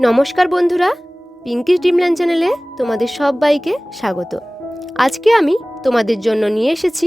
নমস্কার বন্ধুরা পিঙ্কি ড্রিমল্যান্ড চ্যানেলে তোমাদের সবাইকে স্বাগত। আজকে আমি তোমাদের জন্য নিয়ে এসেছি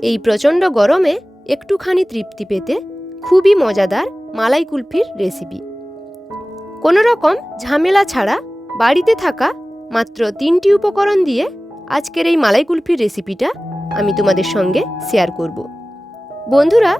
এই প্রচণ্ড গরমে একটুখানি তৃপ্তি পেতে খুবই মজাদার মালাই কুলফির রেসিপি কোনো রকম ঝামেলা ছাড়া বাড়িতে থাকা মাত্র তিনটি উপকরণ দিয়ে আজকের এই মালাই কুলফির রেসিপিটা আমি তোমাদের সঙ্গে শেয়ার করব। বন্ধুরা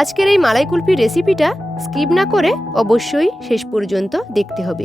আজকের এই মালাই কুলফির রেসিপিটা স্কিপ না করে অবশ্যই শেষ পর্যন্ত দেখতে হবে।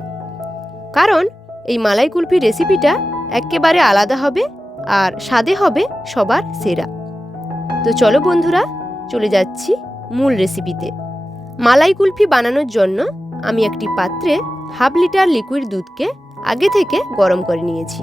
কারণ এই মালাই কুলফির রেসিপিটা একেবারে আলাদা হবে আর স্বাদে হবে সবার সেরা। তো চলো বন্ধুরা, চলে যাচ্ছি মূল রেসিপিতে মালাই কুলফি বানানোর জন্য আমি একটি পাত্রে হাফ লিটার লিকুইড দুধকে আগে থেকে গরম করে নিয়েছি।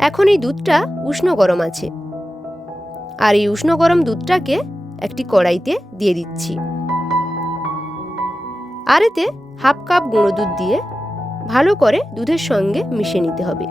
এখন এই দুধটা উষ্ণ গরম আছে। আর এই উষ্ণ গরম দুধটাকে একটি কড়াইতে দিয়ে দিচ্ছি। আর এতে হাফ কাপ গুঁড়ো দুধ দিয়ে ভালো করে দুধের সঙ্গে মিশিয়ে নিতে হবে।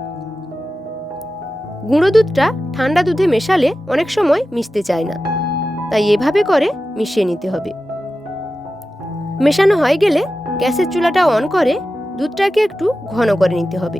গুঁড়ো দুধটা ঠান্ডা দুধে মেশালে অনেক সময় মিশতে চায় না, তাই এভাবে করে মিশিয়ে নিতে হবে। মেশানো হয়ে গেলে গ্যাসের চুলাটা অন করে দুধটাকে একটু ঘন করে নিতে হবে।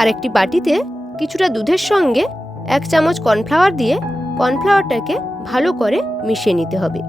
আর একটি বাটিতে কিছুটা দুধের সঙ্গে এক চামচ কর্নফ্লাওয়ার দিয়ে কর্নফ্লাওয়ারটাকে ভালো করে মিশিয়ে নিতে হবে।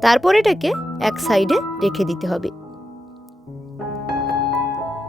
তারপর এটাকে এক সাইডে রেখে দিতে হবে।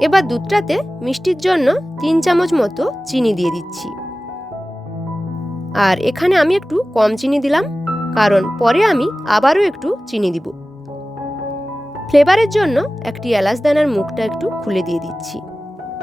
এবার দুধটাতে মিষ্টির জন্য তিন চামচ মতো চিনি দিয়ে দিচ্ছি। আর এখানে আমি একটু কম চিনি দিলাম, কারণ পরে আমি আবারও একটু চিনি দিব। ফ্লেভারের জন্য একটি এলাচ দানার মুখটা একটু খুলে দিয়ে দিচ্ছি।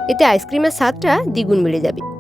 এতে আইসক্রিমের স্বাদটা দ্বিগুণ বেড়ে যাবে।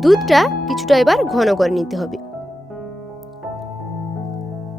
দুধটা কিছুটা এবার ঘন করে নিতে হবে।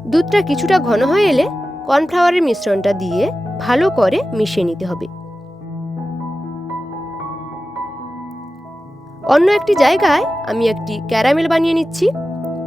দুধটা কিছুটা ঘন হয়ে এলে কর্নফ্লাওয়ারের মিশ্রণটা দিয়ে ভালো করে মিশিয়ে নিতে হবে। অন্য একটি জায়গায় আমি একটি ক্যারামেল বানিয়ে নিচ্ছি।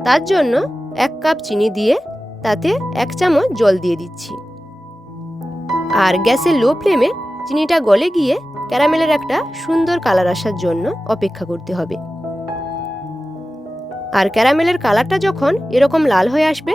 তার জন্য এক কাপ চিনি দিয়ে তাতে এক চামচ জল দিয়ে দিচ্ছি। আর গ্যাসের লো ফ্লেমে চিনিটা গলে গিয়ে ক্যারামেলের একটা সুন্দর কালার আসার জন্য অপেক্ষা করতে হবে। আর ক্যারামেলের কালারটা যখন এরকম লাল হয়ে আসবে,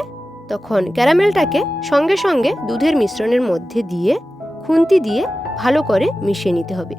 তখন ক্যারামেলটাকে সঙ্গে সঙ্গে দুধের মিশ্রণের মধ্যে দিয়ে, খুন্তি দিয়ে ভালো করে মিশিয়ে নিতে হবে।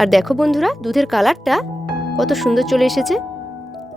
আর দেখো বন্ধুরা, দুধের কালারটা কত সুন্দর চলে এসেছে।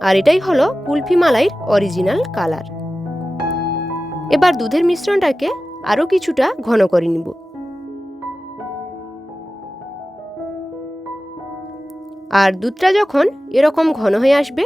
আর এটাই হলো কুলফি মালাইয়ের অরিজিনাল কালার। এবার দুধের মিশ্রণটাকে আরও কিছুটা ঘন করে নিব। আর দুধটা যখন এরকম ঘন হয়ে আসবে,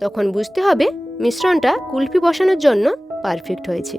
তখন বুঝতে হবে মিশ্রণটা কুলফি বসানোর জন্য পারফেক্ট হয়েছে।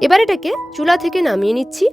এবার এটাকে চুলা থেকে নামিয়ে নিচ্ছি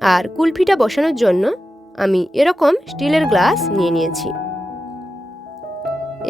আর কুলফিটা বসানোর জন্য আমি এরকম স্টিলের গ্লাস নিয়ে নিয়েছি।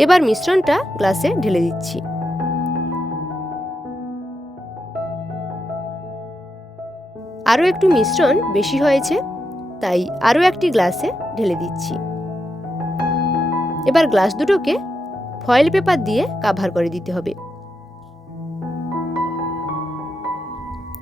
এবার মিশ্রণটা গ্লাসে ঢেলে দিচ্ছি। আরও একটু মিশ্রণ বেশি হয়েছে। তাই আরও একটি গ্লাসে ঢেলে দিচ্ছি। এবার গ্লাস দুটোকে ফয়েল পেপার দিয়ে কাভার করে দিতে হবে।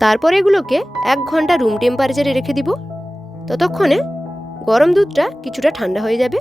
তারপর এগুলোকে এক ঘণ্টা রুম টেম্পারেচারে রেখে দিব। ততক্ষণে গরম দুধটা কিছুটা ঠান্ডা হয়ে যাবে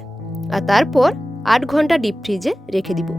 আর তারপর আট ঘণ্টা ডিপ ফ্রিজে রেখে দিব।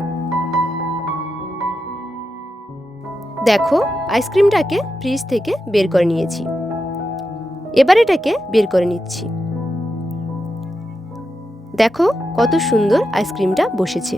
দেখো আইসক্রিমটাকে ফ্রিজ থেকে বের করে নিয়েছি। এবার এটাকে বের করে নিচ্ছি। দেখো কত সুন্দর আইসক্রিমটা বসেছে।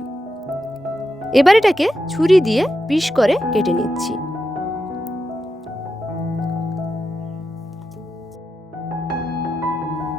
এবার এটাকে ছুরি দিয়ে পিস করে কেটে নিচ্ছি।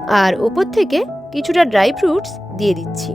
আর ওপর থেকে কিছুটা ড্রাই ফ্রুটস দিয়ে দিচ্ছি।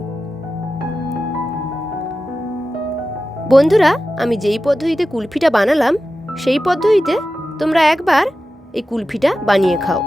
বন্ধুরা, আমি যেই পদ্ধতিতে কুলফিটা বানালাম, সেই পদ্ধতিতে তোমরা একবার এই কুলফিটা বানিয়ে খাও।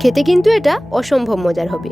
খেতে কিন্তু এটা অসম্ভব মজার হবে।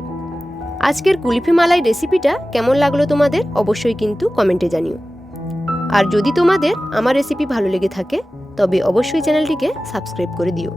আজকের কুলফি মালাই রেসিপিটা কেমন লাগল তোমাদের অবশ্যই কিন্তু কমেন্টে জানিও। আর যদি তোমাদের আমার রেসিপি ভালো লেগে থাকে, তবে অবশ্যই চ্যানেলটিকে সাবস্ক্রাইব করে দিও।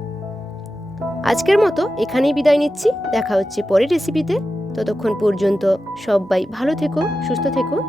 আজকের মতো এখানেই বিদায় নিচ্ছি। দেখা হচ্ছে পরের রেসিপিতে। ততক্ষণ পর্যন্ত সবাই ভালো থেকো, সুস্থ থেকো।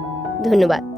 ধন্যবাদ।